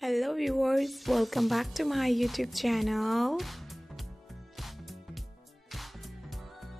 Hello viewers, welcome back to my YouTube channel.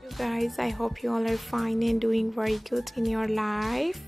You guys, I hope you all are fine and doing very good in your life.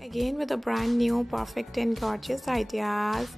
Again with a brand new perfect and gorgeous ideas.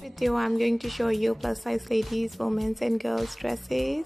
Video I'm going to show you plus size ladies, women's and girls dresses.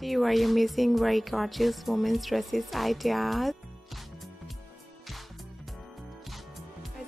You are missing very gorgeous women's dresses ideas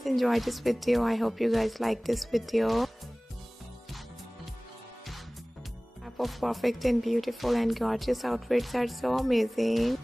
guys enjoy this video. I hope you guys like this video. Type of perfect and beautiful and gorgeous outfits are so amazing.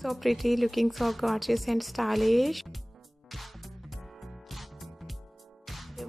So pretty looking so gorgeous and stylish.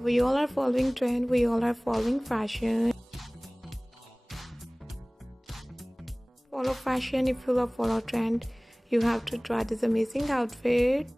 We all are following trend we all are following fashion follow fashion if you love follow trend you have to try this amazing outfit.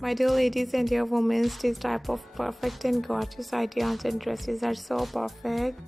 My dear ladies and dear women this type of perfect and gorgeous ideas and dresses are so perfect.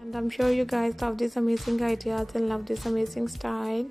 And i'm sure you guys love these amazing ideas and love this amazing style.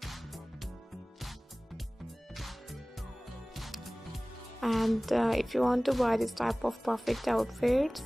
And uh, if you want to buy this type of perfect outfits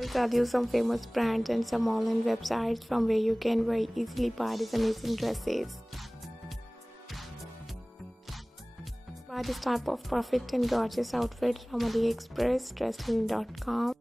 I'll tell you some famous brands and some online websites from where you can very easily buy these amazing dresses. Buy this type of perfect and gorgeous outfit from AliExpress, Dressling.com,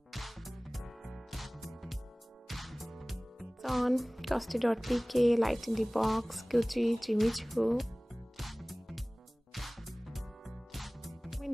on Costi.pk, Light in the Box, Gucci, Jimmy Choo.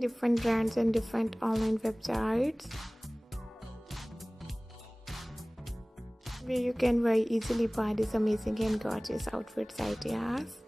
different brands and different online websites. Where you can very easily buy these amazing and gorgeous outfits ideas.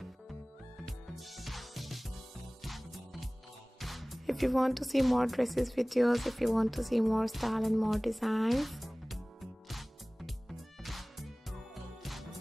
If you want to see more dresses videos, if you want to see more style and more designs,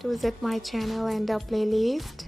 to visit my channel and the playlist.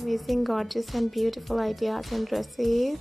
Amazing, gorgeous and beautiful ideas and dresses.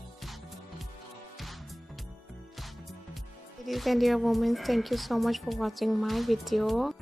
Ladies and dear women thank you so much for watching my video.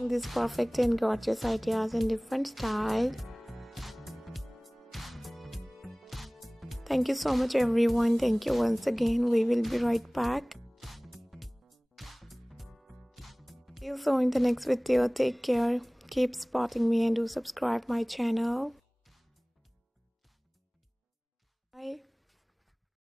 These perfect and gorgeous ideas in different styles thank you so much everyone. Thank you once again. We will be right back. See you soon in the next video. Take care. Keep spotting me and do subscribe my channel